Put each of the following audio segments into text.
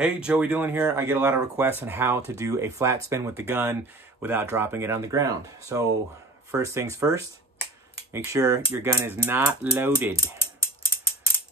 Hey, Joey Dillon here. I get a lot of requests on how to do a flat spin with the gun without dropping it on the ground. So first things first, make sure your gun is not loaded.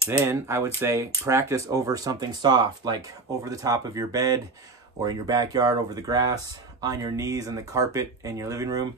Then I would say practice over something soft, like over the top of your bed or in your backyard, over the grass, on your knees on the carpet in your living room.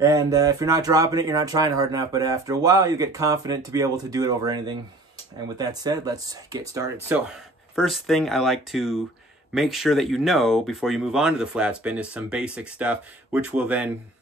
And uh, if you're not dropping it, you're not trying hard enough, but after a while, you get confident to be able to do it over anything. And with that said, let's get started. So First thing I like to make sure that you know before you move on to the flat spin is some basic stuff, which will then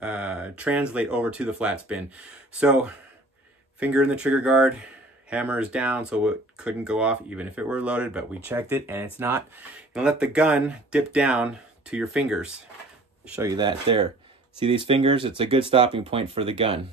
uh, translate over to the flat spin. So finger in the trigger guard, hammer is down so it couldn't go off even if it were loaded, but we checked it and it's not. And let the gun dip down to your fingers. I'll show you that there. See these fingers? It's a good stopping point for the gun.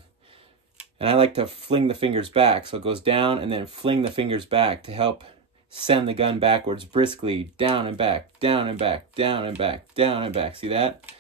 And I like to fling the fingers back. So it goes down and then fling the fingers back to help send the gun backwards briskly, down and back, down and back, down and back, down and back. See that?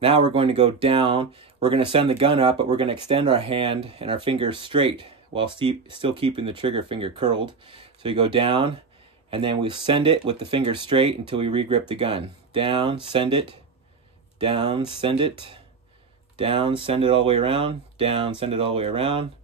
Now we're going to go down. We're going to send the gun up, but we're going to extend our hand and our fingers straight while still keeping the trigger finger curled. So we go down, and then we send it with the finger straight until we regrip the gun. Down, send it, down, send it, down, send it all the way around, down, send it all the way around,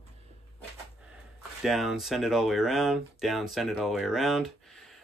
down, send it all the way around, down, send it all the way around.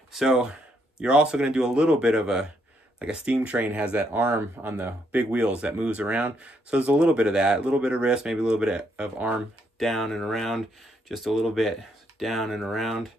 So you're also going to do a little bit of a, like a steam train has that arm on the big wheels that moves around. So there's a little bit of that, a little bit of wrist, maybe a little bit of arm down and around, just a little bit down and around.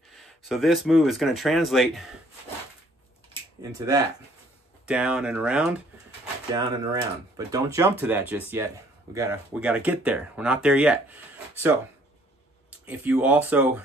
So this move is going to translate into that. Down and around, down and around. But don't jump to that just yet. We gotta we gotta get there. We're not there yet. So if you also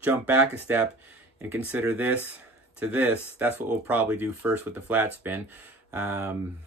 jump back a step and consider this to this, that's what we'll probably do first with the flat spin. Um,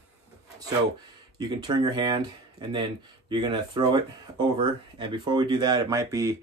so you can turn your hand and then you're gonna throw it over. And before we do that, it might be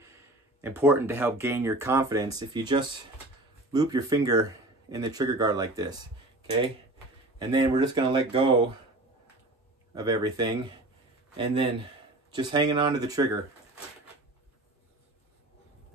important to help gain your confidence if you just loop your finger in the trigger guard like this, okay? And then we're just gonna let go of everything and then just hanging on to the trigger.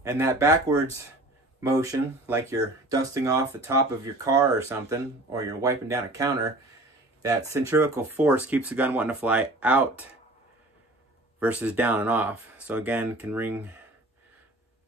And that backwards motion, like you're dusting off the top of your car or something, or you're wiping down a counter, that centrifugal force keeps the gun wanting to fly out versus down and off. So again, can ring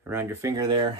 around your finger there.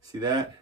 See that?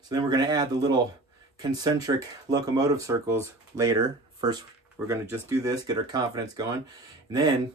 So then we're going to add the little concentric locomotive circles later. First, we're going to just do this, get our confidence going. And then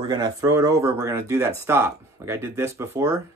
we're gonna throw it over, we're gonna do that stop. Like I did this before,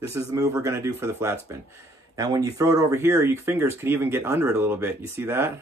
this is the move we're gonna do for the flat spin. Now when you throw it over here, your fingers can even get under it a little bit. You see that?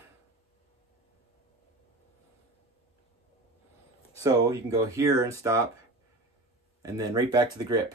So you can go here and stop, and then right back to the grip.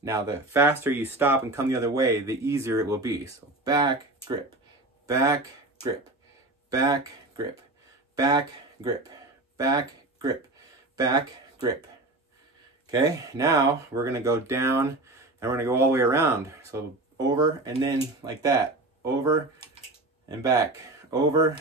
Now the faster you stop and come the other way, the easier it will be. So back, grip, back, grip, back, grip, back, grip, back, grip, back, grip. Okay, now we're gonna go down and we're gonna go all the way around. So over and then like that, over and back, over,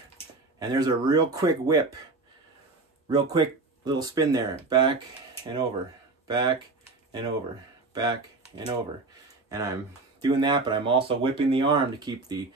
and there's a real quick whip, real quick little spin there, back and over, back and over, back and over. And I'm doing that, but I'm also whipping the arm to keep the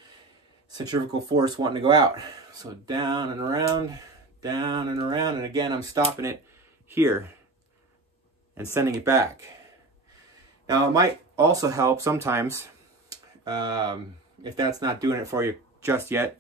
centrifugal force wanting to go out. So down and around, down and around, and again, I'm stopping it here and sending it back. Now it might also help sometimes, um, if that's not doing it for you just yet,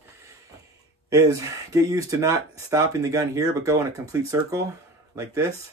is get used to not stopping the gun here, but go in a complete circle like this.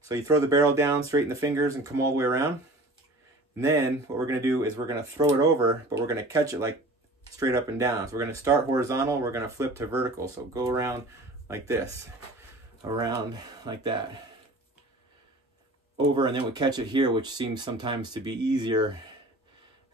So you throw the barrel down, straighten the fingers, and come all the way around. And then what we're going to do is we're going to throw it over, but we're going to catch it like straight up and down. So we're going to start horizontal, we're going to flip to vertical. So go around like this around like that over and then we catch it here which seems sometimes to be easier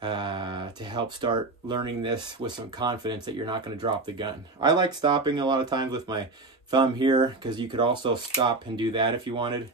uh, to help start learning this with some confidence that you're not going to drop the gun. I like stopping a lot of times with my thumb here because you could also stop and do that if you wanted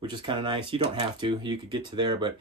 which is kind of nice. You don't have to. You could get to there but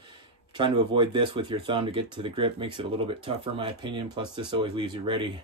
trying to avoid this with your thumb to get to the grip makes it a little bit tougher in my opinion plus this always leaves you ready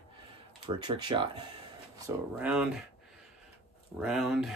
for a trick shot. So around around,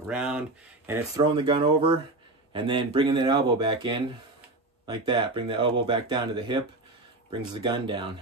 around, and it's throwing the gun over and then bringing that elbow back in like that. Bring the elbow back down to the hip, brings the gun down.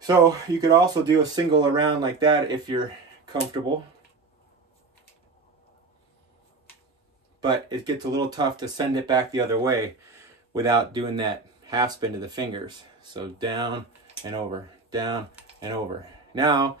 So you could also do a single around like that if you're comfortable. But it gets a little tough to send it back the other way without doing that half spin to the fingers. So down and over, down and over. Now,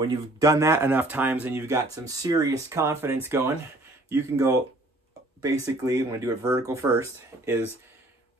when you've done that enough times and you've got some serious confidence going, you can go basically, I'm gonna do it vertical first, is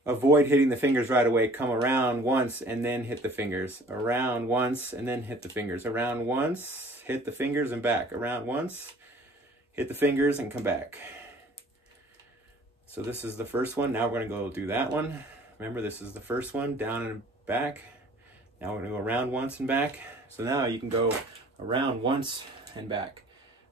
avoid hitting the fingers right away. Come around once and then hit the fingers. Around once and then hit the fingers. Around once, hit the fingers and back. Around once, hit the fingers and come back. So this is the first one. Now we're gonna go do that one. Remember, this is the first one, down and back. Now we're gonna go around once and back. So now you can go around once and back.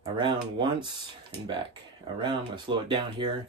Around once and back. Around, I'm gonna slow it down here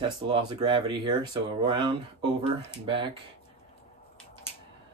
test the laws of gravity here. So around, over, and back.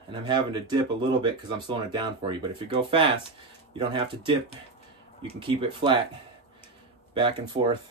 And I'm having to dip a little bit because I'm slowing it down for you. But if you go fast, you don't have to dip. You can keep it flat, back and forth,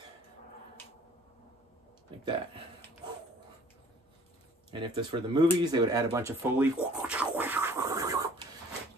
like that. And if this were the movies, they would add a bunch of Foley.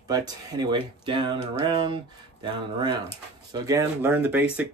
But anyway, down and around, down and around. So again, learn the basic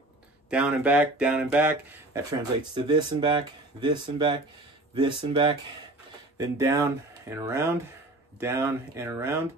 down and back, down and back. That translates to this and back, this and back, this and back, then down and around, down and around,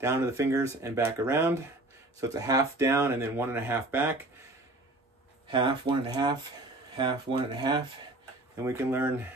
down to the fingers and back around. So it's a half down and then one and a half back, half, one and a half, half, one and a half. And we can learn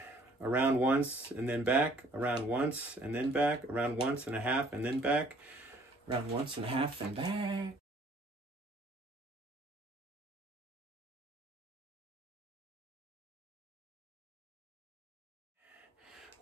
around once and then back, around once and then back, around once and a half and then back, around once and a half and back.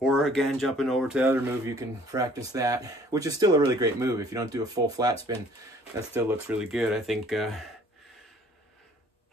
Or again, jumping over to the other move, you can practice that, which is still a really great move. If you don't do a full flat spin, that still looks really good. I think uh,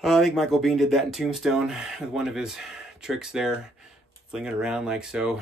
I think Michael Biehn did that in Tombstone with one of his tricks there, flinging it around like so.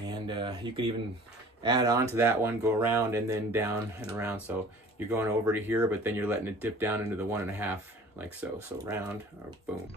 And uh, you could even add on to that one, go around and then down and around. So you're going over to here, but then you're letting it dip down into the one and a half like so. So round or boom.